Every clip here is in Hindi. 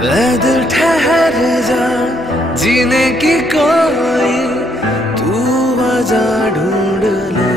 कर जा, जीने की कोई तू वजह ढूंढ ले।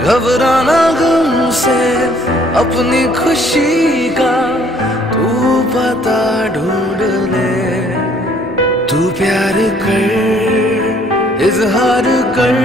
घबराना गम से अपनी खुशी का तू पता ढूंढ ले। तू प्यार कर, इजहार कर,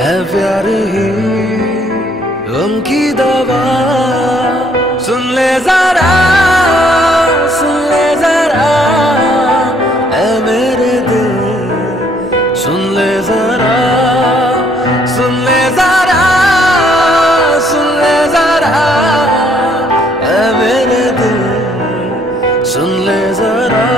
है प्यार ही। गम की दवा सुन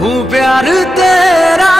हूँ प्यार तेरा,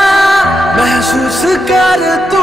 महसूस कर तू,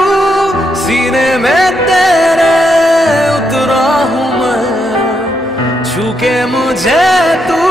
सीने में तेरे उतरा हूँ मैं। छू मुझे तू,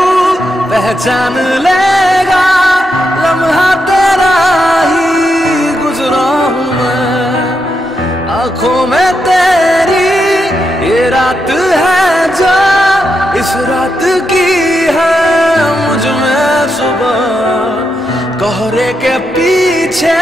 पहचान लेगा, लम्हा तेरा ही गुजरा हूँ मैं। आँखों में तेरी ये रात है पीछे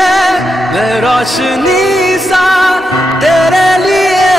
मैं रोशनी सा, तेरे लिए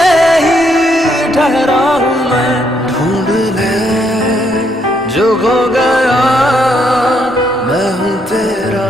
ही ठहरा हूँ मैं। ढूंढ ले जो खो गया, मैं हूँ तेरा,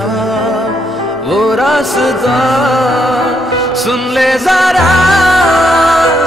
वो रास्ता। सुन ले जरा,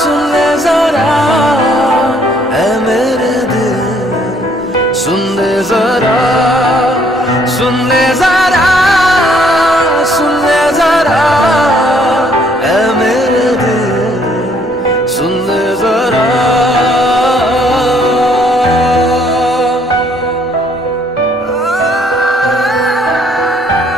सुन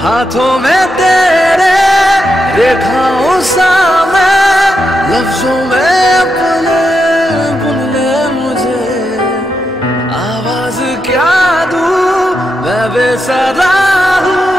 हाथों में तेरे रेखाओं सा मैं लफ्जों में अपने बुन ले मुझे। आवाज़ क्या दूँ? मैं बेसरा हूँ।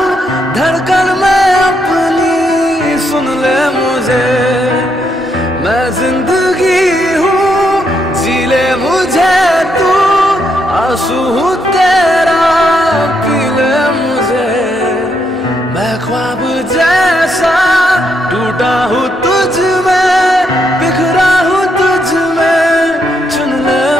धड़कन में अपनी सुन ले मुझे। मैं ज़िंदगी हूँ, जी ले मुझे तू। आँसू हूँ तेरा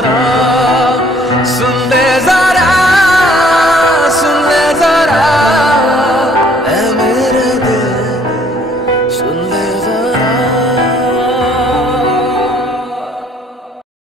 Sarah.